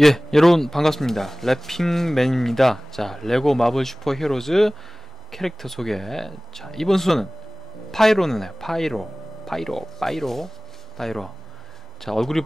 예, 여러분 반갑습니다. 래핑맨입니다. 자, 레고 마블 슈퍼 히어로즈 캐릭터 소개. 자, 이번 수는 파이로는 파이로, 파이로, 파이로, 파이로. 자, 얼굴이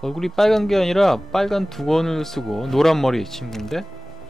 얼굴이 빨간 게 아니라 빨간 두건을 쓰고 노란 머리 친구인데,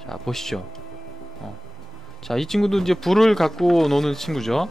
자 보시죠. 어. 자, 이 친구도 이제 불을 갖고 노는 친구죠.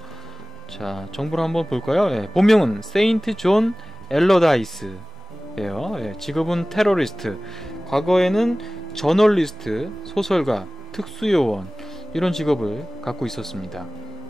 자, 정보를 한번 볼까요? 예, 본명은 세인트 존 엘러다이스. 예요. 예, 직업은 테러리스트. 과거에는 저널리스트, 소설가, 특수요원 이런 직업을 갖고 있었습니다.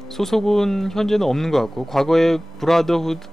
소속은 현재는 없는 것 같고 과거에 브라더후드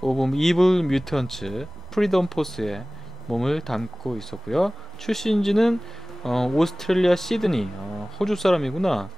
오브 이블 뮤턴츠 프리덤 포스에 몸을 담고 있었고요. 출신지는 어, 오스트레일리아 시드니 어, 호주 사람이구나.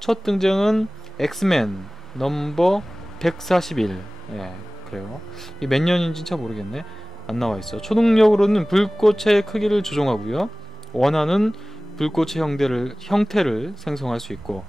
첫 등장은 엑스맨 넘버 141 예, 그래요. 이 몇 년인지 잘 모르겠네. 안 나와 있어. 초능력으로는 불꽃의 크기를 조종하고요. 원하는 불꽃의 형태를 형태를 생성할 수 있고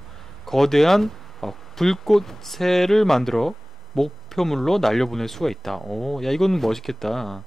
거대한 어, 불꽃새를 만들어 목표물로 날려보낼 수가 있다. 오, 야 이거는 멋있겠다.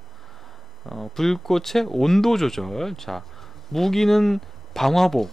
어, 불꽃의 온도 조절. 자, 무기는 방화복.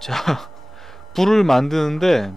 자, 불을 만드는데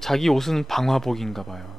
자기 옷은 방화복인가 봐요.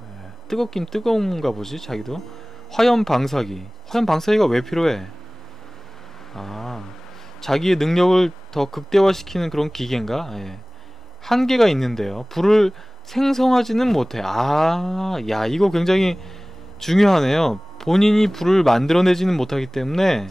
예. 뜨겁긴 뜨거운가 보지, 자기도. 화염 방사기. 화염 방사기가 왜 필요해? 아, 자기의 능력을 더 극대화시키는 그런 기계인가? 예. 한계가 있는데요. 불을 생성하지는 못해. 아, 야, 이거 굉장히 중요하네요. 본인이 불을 만들어내지는 못하기 때문에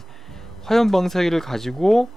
화염 방사기를 가지고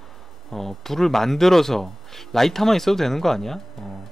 어, 불을 만들어서 라이터만 있어도 되는 거 아니야? 어,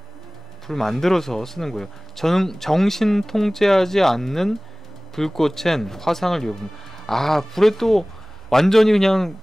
불을 만들어서 쓰는 거예요. 정, 정신 통제하지 않는 불꽃엔 화상을 입은. 아, 불에 또 완전히 그냥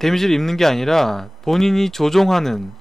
데미지를 입는 게 아니라 본인이 조종하는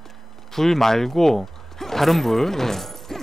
불 말고 다른 불, 예.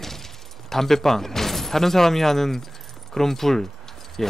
담배빵, 예. 다른 사람이 하는 그런 불, 예.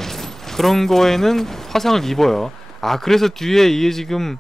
그런 거에는 화상을 입어요. 아, 그래서 뒤에 이게 지금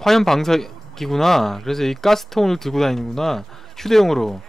화염 방사기구나. 그래서 이 가스통을 들고 다니는구나. 휴대용으로.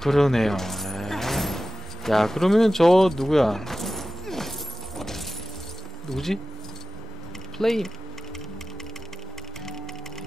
그러네요. 예. 야, 그러면은 저 누구야? 누구지? 플레이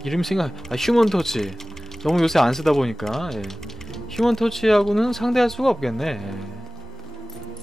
이름 생각 아 휴먼 터치 너무 요새 안 쓰다 보니까 예. 휴먼 터치하고는 상대할 수가 없겠네 예.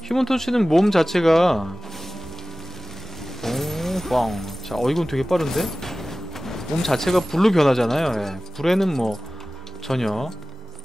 휴먼 터치는 몸 자체가 오빵 자 어, 이건 되게 빠른데 몸 자체가 불로 변하잖아요 예. 불에는 뭐 전혀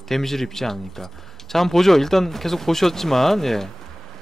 데미지를 입지 않으니까 자 한번 보죠 일단 계속 보셨지만 예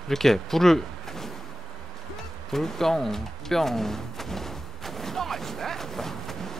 이렇게 불을 불 뿅 뿅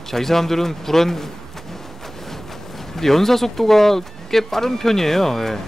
자, 이 사람들은 불안 근데 연사 속도가 꽤 빠른 편이에요. 예.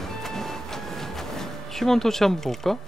휴먼 토치 한번 볼까?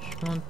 휴먼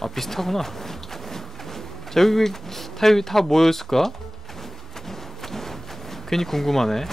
아, 비슷하구나. 자, 여기 다, 여기 다 모였을까? 괜히 궁금하네.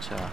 자,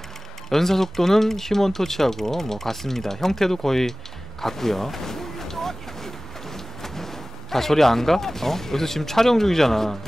연사 속도는 휴먼 토치하고 뭐 같습니다. 형태도 거의 같고요. 다 저리 안 가? 어? 여기서 지금 촬영 중이잖아.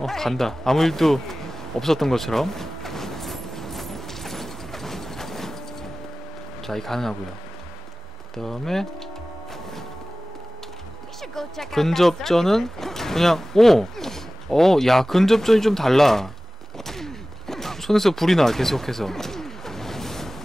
어, 간다. 아무 일도 없었던 것처럼. 자, 이 가능하고요. 그 다음에 근접전은 그냥 오! 어, 야, 근접전이 좀 달라. 손에서 불이 나, 계속해서.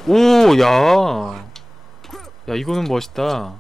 오, 야. 야, 이거는 멋있다.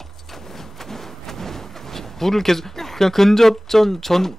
불을 계속 그냥 근접전 전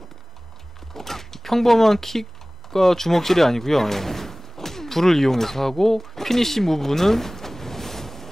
평범한 킥과 주먹질이 아니고요. 예. 불을 이용해서 하고 피니시 무브는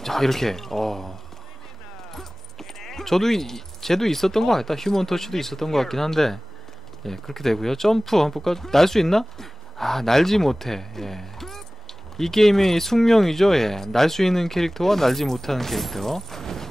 자 이렇게 어 저도 이, 쟤도 있었던 것 같다. 휴먼 터치도 있었던 것 같긴 한데 예 그렇게 되고요. 점프 한번 볼까? 날 수 있나? 아 날지 못해. 예. 이 게임의 숙명이죠. 예. 날 수 있는 캐릭터와 날지 못하는 캐릭터.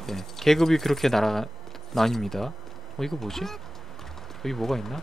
예. 계급이 그렇게 나라 나뉩니다. 어 이거 뭐지? 여기 뭐가 있나?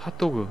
핫도그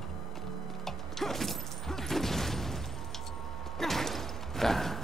아.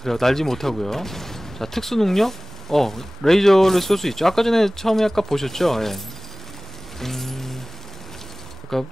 그래요 날지 못하고요 자 특수 능력? 어 레이저를 쏠 수 있죠 아까 전에 처음에 아까 보셨죠? 예. 음... 아까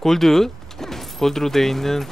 골드 골드로 되어 있는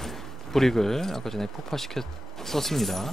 브릭을 아까 전에 폭파시켰었습니다.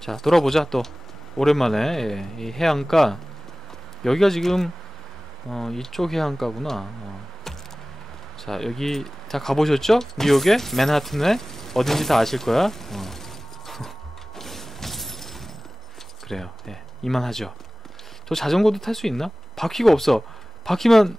자 돌아보자 또 오랜만에 예, 이 해안가 여기가 지금 어, 이쪽 해안가구나. 어. 자 여기 다 가보셨죠? 뉴욕에 맨하튼에 어딘지 다 아실 거야. 어. 그래요. 예, 이만하죠. 저 자전거도 탈 수 있나? 바퀴가 없어. 바퀴만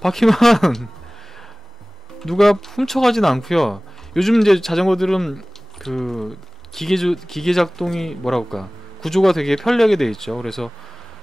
바퀴만 누가 훔쳐가진 않고요. 요즘 이제 자전거들은 그 기계 조, 기계 작동이 뭐라고 할까 구조가 되게 편리하게 돼 있죠. 그래서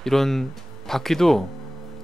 이런 바퀴도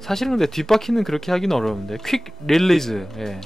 사실은 근데 뒷바퀴는 그렇게 하긴 어려운데 퀵 릴리즈 예.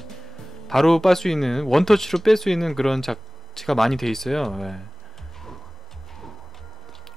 바로 빨 수 있는 원터치로 뺄 수 있는 그런 장치가 많이 돼 있어요. 예.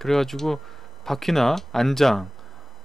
그래가지고 바퀴나 안장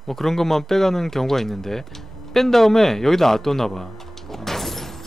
뭐 그런 것만 빼가는 경우가 있는데 뺀 다음에 여기다 놔뒀나봐. 어,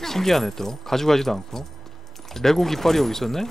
신기하네 또. 가져가지도 않고. 레고 깃발이 여기 있었네?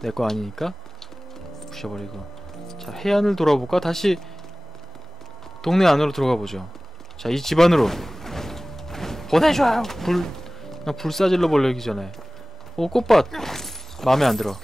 내 거 아니니까 부셔버리고. 자 해안을 돌아볼까? 다시 동네 안으로 들어가 보죠. 자 이 집안으로. 보내줘요. 불 불 싸질러 버리기 전에 오 꽃밭. 마음에 안 들어.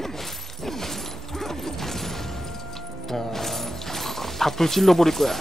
다 불 찔러 버릴 거야.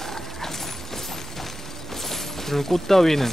이런 꽃 따위는.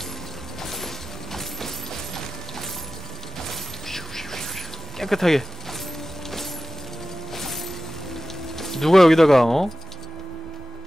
깨끗하게. 누가 여기다가 어?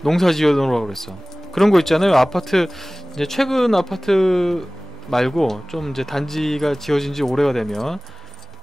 농사 지어놓으라고 그랬어. 그런 거 있잖아요. 아파트 이제 최근 아파트 말고 좀 이제 단지가 지어진 지 오래가 되면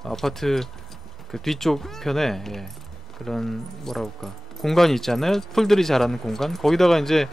아파트 그 뒤쪽 편에 예, 그런 뭐라 그럴까 공간이 있잖아요 풀들이 자라는 공간 거기다가 이제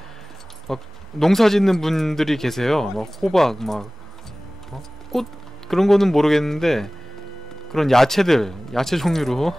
막 농사 짓는 분들이 계세요 막 호박 막꽃 어? 그런 거는 모르겠는데 그런 야채들 야채 종류로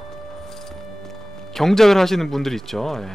경작을 하시는 분들이 있죠 예.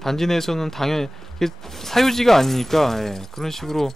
단지 내에서는 당연히 사유지가 아니니까 예, 그런 식으로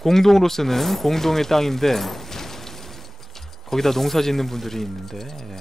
공동으로 쓰는 공동의 땅인데 거기다 농사 짓는 분들이 있는데 예.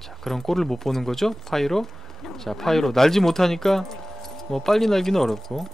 자 그런 꼴을 못 보는 거죠? 파이로? 자 파이로. 날지 못하니까 뭐 빨리 날기는 어렵고.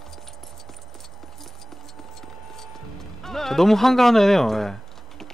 자, 너무 한가하네요 예.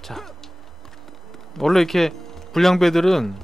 자 원래 이렇게 불량배들은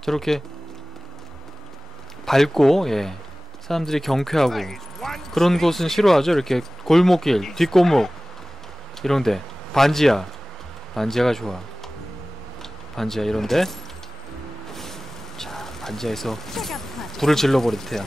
저렇게 밝고 예 사람들이 경쾌하고 그런 곳은 싫어하죠? 이렇게 골목길 뒷골목 이런데. 반지하 반지하가 좋아. 반지하 이런데? 자 반지하에서 불을 질러버릴 테야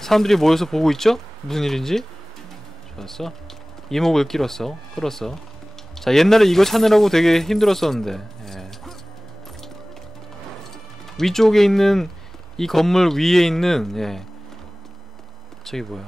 사람들이 모여서 보고 있죠? 무슨 일인지? 좋았어. 이목을 끌었어. 끌었어. 자 옛날에 이거 찾느라고 되게 힘들었었는데. 예. 위쪽에 있는 이 건물 위에 있는 예. 저기 뭐야?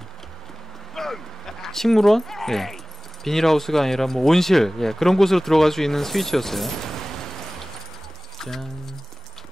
식물원? 예 비닐하우스가 아니라 뭐 온실 예 그런 곳으로 들어갈 수 있는 스위치였어요 짠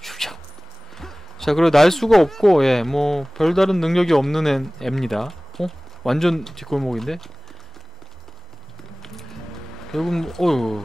슉샥 자 그리고 날 수가 없고 예 뭐 별다른 능력이 없는 애, 애입니다 어? 완전 뒷골목인데? 결국 뭐, 어휴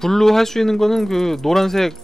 블루 할 수 있는 거는 그 노란색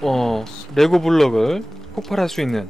어 레고 블럭을 폭발할 수 있는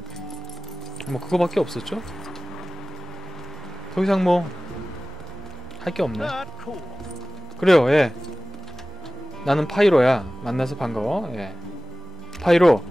뭐 그거밖에 없었죠? 더 이상 뭐 할 게 없네. 그래요 예. 나는 파이로야. 만나서 반가워 예. 파이로.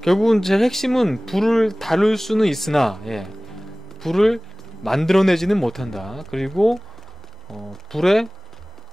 결국은 제 핵심은 불을 다룰 수는 있으나 예. 불을 만들어내지는 못한다. 그리고 어, 불에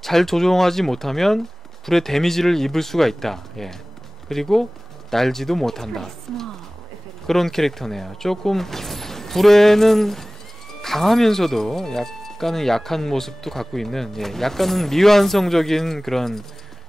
잘 조종하지 못하면 불의 데미지를 입을 수가 있다 예. 그리고 날지도 못한다. 그런 캐릭터네요. 조금 불에는 강하면서도 약간은 약한 모습도 갖고 있는 예, 약간은 미완성적인 그런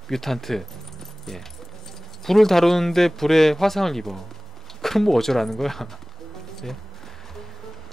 뮤탄트 예. 불을 다루는데 불에 화상을 입어 그럼 뭐 어쩌라는 거야 예?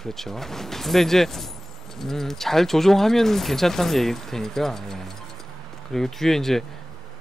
그렇죠 근데 이제 음, 잘 조종하면 괜찮다는 얘기일 테니까 예. 그리고 뒤에 이제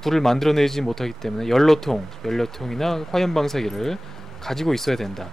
불을 만들어내지 못하기 때문에 연료통, 연료통이나 화염방사기를 가지고 있어야 된다.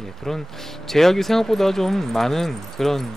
예, 그런 제약이 생각보다 좀 많은 그런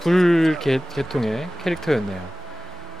불 개, 계통의 캐릭터였네요.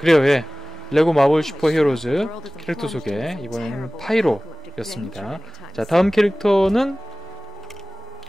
그래요, 예. 레고 마블 슈퍼 히어로즈 캐릭터 소개 이번에는 파이로였습니다. 자, 다음 캐릭터는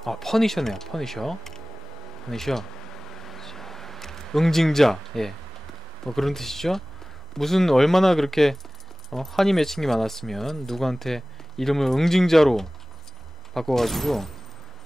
아 퍼니셔네요 퍼니셔 퍼니셔 자, 응징자 예 뭐 그런 뜻이죠 무슨 얼마나 그렇게 어, 한이 맺힌 게 많았으면 누구한테 이름을 응징자로 바꿔가지고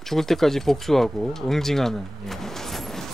죽을 때까지 복수하고 응징하는 예,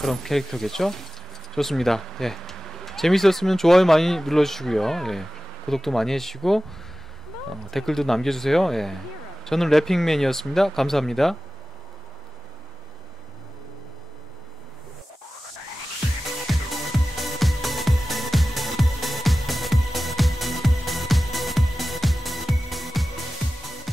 그런 캐릭터겠죠? 좋습니다. 예. 재밌었으면 좋아요 많이 눌러주시고요. 예, 구독도 많이 해주시고 어, 댓글도 남겨주세요. 예. 저는 래핑맨이었습니다. 감사합니다